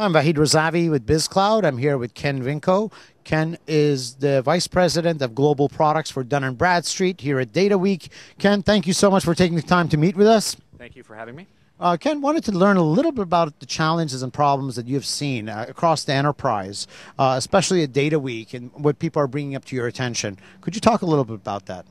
I'm Vahid Razavi with BizCloud. I'm here with Ken Wincko. Ken is the Vice President of Global Products for Dun & Bradstreet here at DataWeek. Ken, thank you so much for taking the time to meet with us. Thank you for having me. Uh, Ken, wanted to learn a little bit about the challenges and problems that you've seen uh, across the enterprise, uh, especially at DataWeek and what people are bringing up to your attention. Could you talk a little bit about that?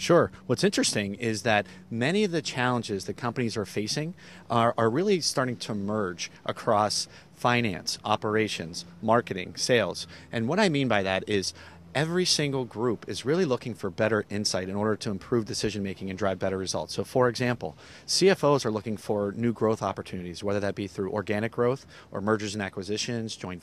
Sure. What's interesting is that many of the challenges that companies are facing are, are really starting to merge across finance, operations, marketing, sales. And what I mean by that is every single group is really looking for better insight in order to improve decision making and drive better results. So, for example, CFOs are looking for new growth opportunities, whether that be through organic growth or mergers and acquisitions, joint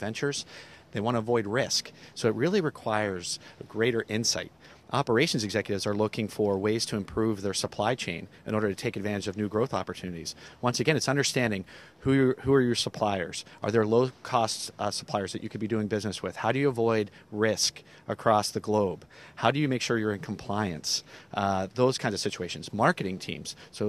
ventures. They want to avoid risk. So, it really requires greater insight operations executives are looking for ways to improve their supply chain in order to take advantage of new growth opportunities. Once again, it's understanding who, who are your suppliers? Are there low cost uh, suppliers that you could be doing business with? How do you avoid risk across the globe? How do you make sure you're in compliance? Uh, those kinds of situations. Marketing teams. So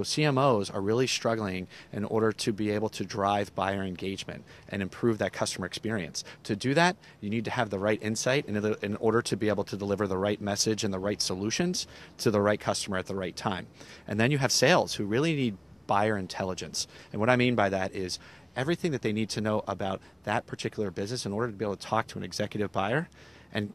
CMOs are really struggling in order to be able to drive buyer engagement and improve that customer experience. To do that, you need to have the right insight in, in order to be able to deliver the right message and the right solutions to the right customer at the right time. And then you have sales who really need buyer intelligence. And what I mean by that is everything that they need to know about that particular business in order to be able to talk to an executive buyer and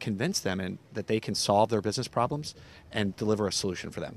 convince them in, that they can solve their business problems and deliver a solution for them.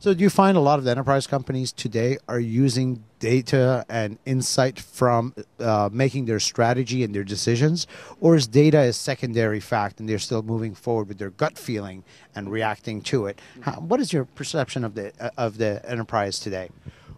So, do you find a lot of the enterprise companies today are using data and insight from uh, making their strategy and their decisions, or is data a secondary fact and they're still moving forward with their gut feeling and reacting to it? How, what is your perception of the uh, of the enterprise today?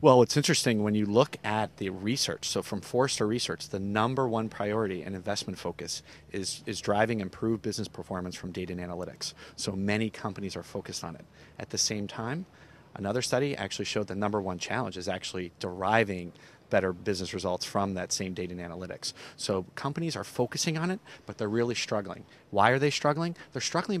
Well, it's interesting when you look at the research. So, from Forrester Research, the number one priority and investment focus is, is driving improved business performance from data and analytics. So, many companies are focused on it. At the same time, another study actually showed the number one challenge is actually deriving better business results from that same data and analytics. So companies are focusing on it, but they're really struggling. Why are they struggling? They're struggling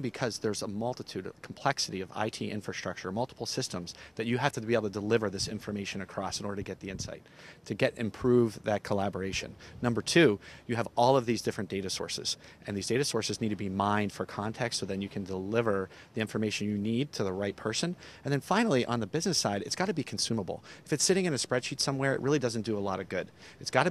because there's a multitude of complexity of IT infrastructure, multiple systems that you have to be able to deliver this information across in order to get the insight, to get improve that collaboration. Number two, you have all of these different data sources, and these data sources need to be mined for context so then you can deliver the information you need to the right person. And then finally, on the business side, it's got to be consumable. If it's sitting in a spreadsheet somewhere, it really doesn't do a lot of good. It's got to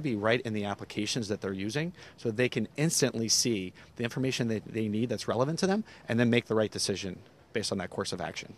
be right in the applications that they're using so they can instantly see the information that they need that's relevant to them and then make the right decision based on that course of action.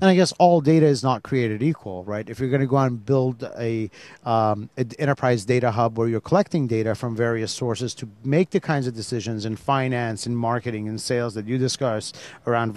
And I guess all data is not created equal, right? If you're going to go out and build a um, an enterprise data hub where you're collecting data from various sources to make the kinds of decisions in finance, in marketing, and sales that you discussed around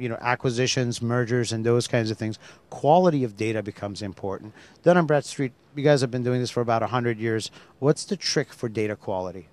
you know acquisitions, mergers, and those kinds of things, quality of data becomes important. Dun & Bradstreet, you guys have been doing this for about 100 years. What's the trick for data quality?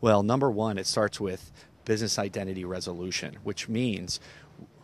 Well, number one, it starts with business identity resolution, which means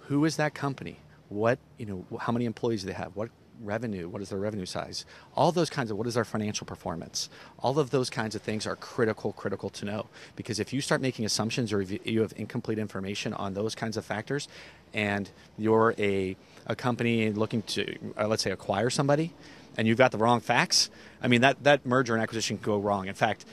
who is that company? What, you know, how many employees do they have? What revenue? What is their revenue size? All those kinds of what is their financial performance? All of those kinds of things are critical, critical to know. Because if you start making assumptions or you have incomplete information on those kinds of factors, and you're a, a company looking to, uh, let's say, acquire somebody, and you've got the wrong facts, I mean, that, that merger and acquisition can go wrong. In fact,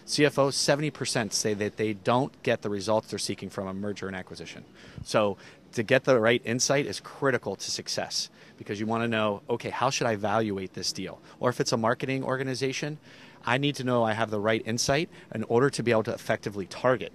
CFOs, 70% say that they don't get the results they're seeking from a merger and acquisition. So to get the right insight is critical to success because you want to know, okay, how should I evaluate this deal? Or if it's a marketing organization, I need to know I have the right insight in order to be able to effectively target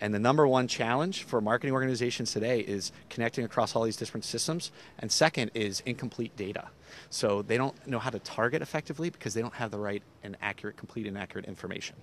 and the number one challenge for marketing organizations today is connecting across all these different systems. And second is incomplete data. So they don't know how to target effectively because they don't have the right and accurate, complete and accurate information.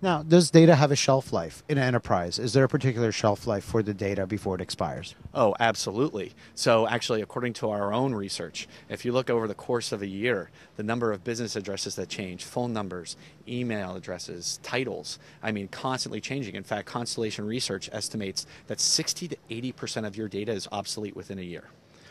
Now, does data have a shelf life in an enterprise? Is there a particular shelf life for the data before it expires? Oh, absolutely. So, actually, according to our own research, if you look over the course of a year, the number of business addresses that change, phone numbers, email addresses, titles, I mean, constantly changing. In fact, Constellation Research estimates that 60 to 80% of your data is obsolete within a year.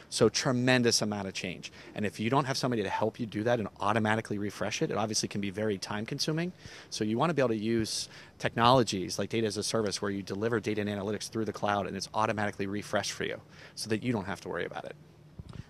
So tremendous amount of change. And if you don't have somebody to help you do that and automatically refresh it, it obviously can be very time consuming. So you want to be able to use technologies like data as a service where you deliver data and analytics through the cloud and it's automatically refreshed for you so that you don't have to worry about it.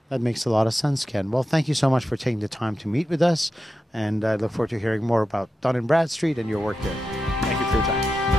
That makes a lot of sense, Ken. Well, thank you so much for taking the time to meet with us, and I look forward to hearing more about Dun and Bradstreet and your work there. Thank you for your time.